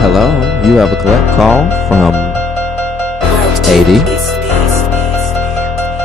Hello, you have a collect call from um, AD.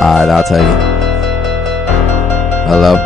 Alright, I'll tell you. Hello?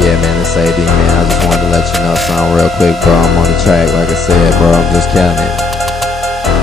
Yeah, man, it's AD, man. I just wanted to let you know something real quick, bro. I'm on the track, like I said, bro. I'm just killing it.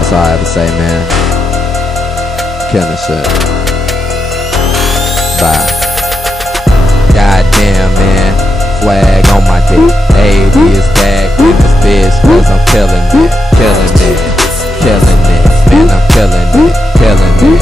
That's all I have to say, man. Killing shit. Bye. Goddamn, man. Swag on my dick. AD it. Killing it.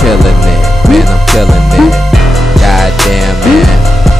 Killing it. Man, I'm killing it. Goddamn, man.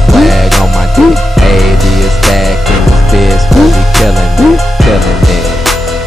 Swag on my dick. AD is back in this bitch, cause we killing it. Killing it.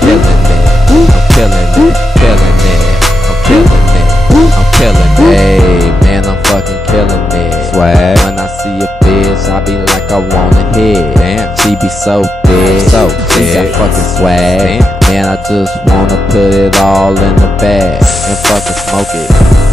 Killing it. I'm killing it. Killing it. I'm killing it. I'm killing it. Man, I'm fucking killing it. Swag. When I see a bitch, I be like I wanna hit. She be so big. So she got fucking swag. Man, I just wanna put it all in the bag and fucking smoke it.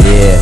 Yeah,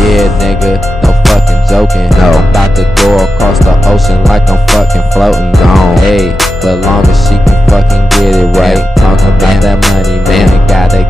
yeah, nigga, no fucking joking. No, I'm about to go across the ocean like I'm fucking floating. Gone. Hey, but long as she can fucking get it right. Talking about that money, man, gotta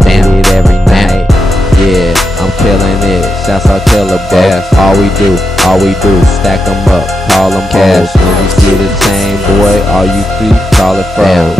it. Shouts out Killer Bass. All we do, all we do, stack 'em up, call 'em cash. When you see the same boy, all you see, call it froze.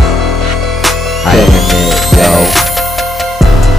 Killing it, yo.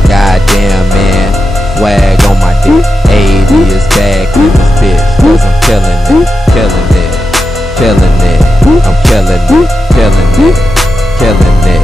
Goddamn, man. Swag on my dick. AD is back in this bitch. Cause I'm killing it, killing it, killing it. I'm killing it, killing it, killing it.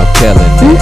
I'm killing it.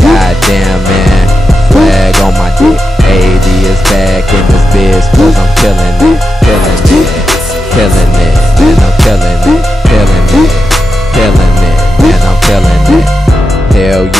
Goddamn, man. Swag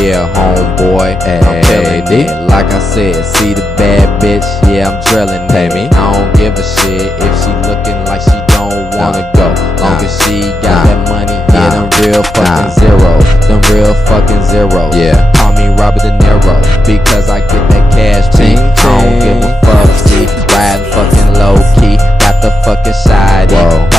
yeah, homeboy. I'm killing it. Like I said, see the bad bitch, yeah, I'm drilling Pay me. I don't give a shit if she looking like she don't wanna go. Long as she got that money, yeah, them real fucking zeros. Them real fucking zeros. Yeah. Call me Robert De Niro because I get that cash, G. I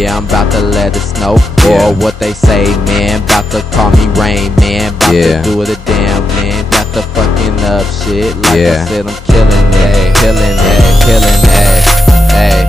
yeah, I'm about to let it snow. Yeah. Or what they say, man, about to call me Rain Man, about yeah. to do it a damn man, Got to fucking up shit. Like yeah. I said, I'm killing it, killing it, killing it. Hey,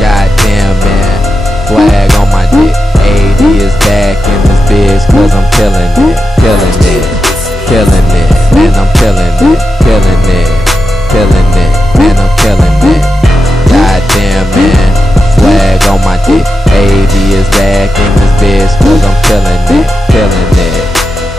goddamn man, flag on my dick. AD is back in this bitch, cause I'm killing it, killing it, killing it, and I'm killing it, killing it. Back in this, cause I'm feeling it, feeling it,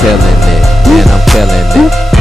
feeling it, and I'm feeling it.